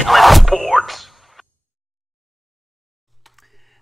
Sports.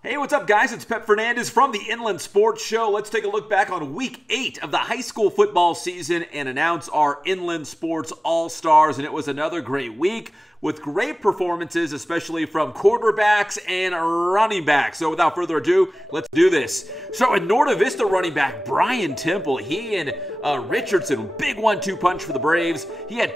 Hey, what's up, guys? It's Pep Fernandez from the Inland Sports Show. Let's take a look back on week eight of the high school football season and announce our Inland Sports All Stars. And it was another great week with great performances, especially from quarterbacks and running backs. So without further ado, let's do this. So in Norte Vista running back Brian Temple, he and uh, Richardson, big one-two punch for the Braves. He had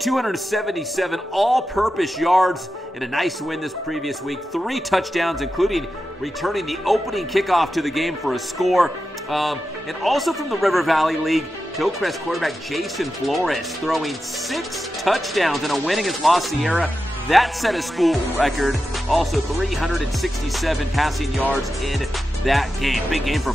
277 all-purpose yards in a nice win this previous week. Three touchdowns, including returning the opening kickoff to the game for a score. Um, and also from the River Valley League, Hillcrest quarterback Jason Flores throwing six touchdowns in a win against La Sierra. That set a school record. Also 367 passing yards in that game. Big game for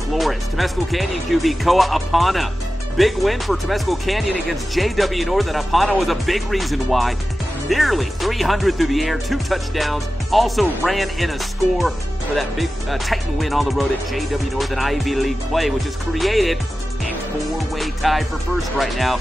Flores. Temescal Canyon QB Koa Apana. Big win for Temescal Canyon against JW North, and Apana was a big reason why. Nearly 300 through the air, two touchdowns. Also ran in a score for that big uh, Titan win on the road at JW North and Ivy League play, which has created a four-way tie for first right now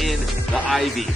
in the Ivy.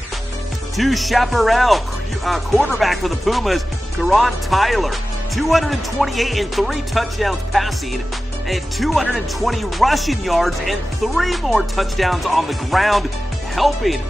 To Chaparral, uh, quarterback for the Pumas, Karan Tyler, 228 and three touchdowns passing, and 220 rushing yards, and three more touchdowns on the ground, helping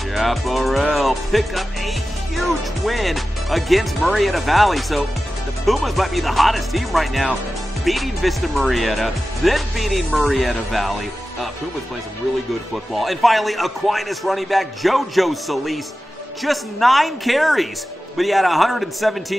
Chaparral pick up a huge win against Murrieta Valley. So the Pumas might be the hottest team right now, beating Vista Murrieta, then beating Murrieta Valley. Uh, Pumas playing some really good football. And finally, Aquinas running back JoJo Solis, just nine carries, but he had 117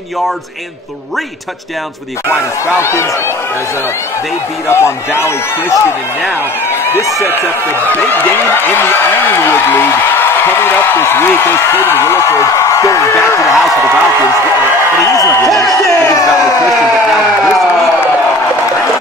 yards and three touchdowns for the Aquinas Falcons as uh, they beat up on Valley Christian. And now this sets up the big game in the Ironwood League coming up this week. There's Caden Williford going back to the house of the Falcons, getting an easy win against Valley Christian. But now this week,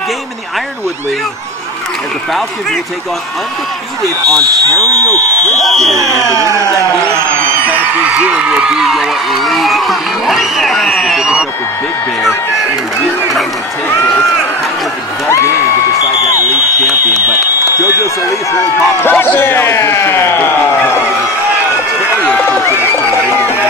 game in the Ironwood League as the Falcons will take on undefeated Ontario Christian. And the winner of that game, kind of presume, will be your league champion. to finish up with Big Bear in week number 10. So this is kind of the game to decide that league champion. But JoJo Solis really popping off the Valley Christian and Big Game coming in this Ontario Christian is kind of leading the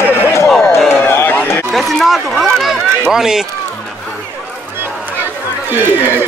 top. That's not the rule. Ronnie.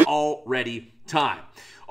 already time.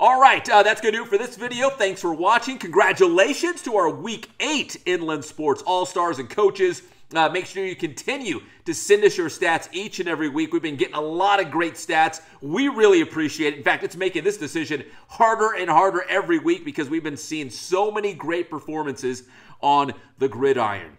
All right, uh, that's going to do it for this video. Thanks for watching. Congratulations to our Week 8 Inland Sports All-Stars and coaches. Uh, make sure you continue to send us your stats each and every week. We've been getting a lot of great stats. We really appreciate it. In fact, it's making this decision harder and harder every week because we've been seeing so many great performances on the gridiron.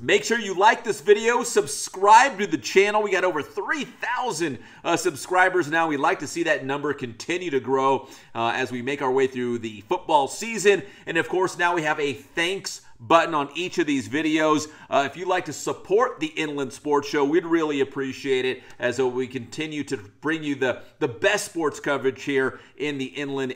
Make sure you like this video, subscribe to the channel. We got over 3,000 uh, subscribers now. We'd like to see that number continue to grow uh, as we make our way through the football season. And of course, now we have a thanks button on each of these videos. Uh, if you'd like to support the Inland Sports Show, we'd really appreciate it as we continue to bring you the, the best sports coverage here in the Inland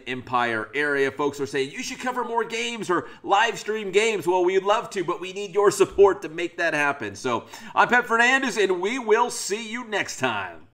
Empire area. Folks are saying you should cover more games or live stream games. Well, we'd love to, but we need your support to make that happen. So I'm Pep Fernandez, and we will see you next time.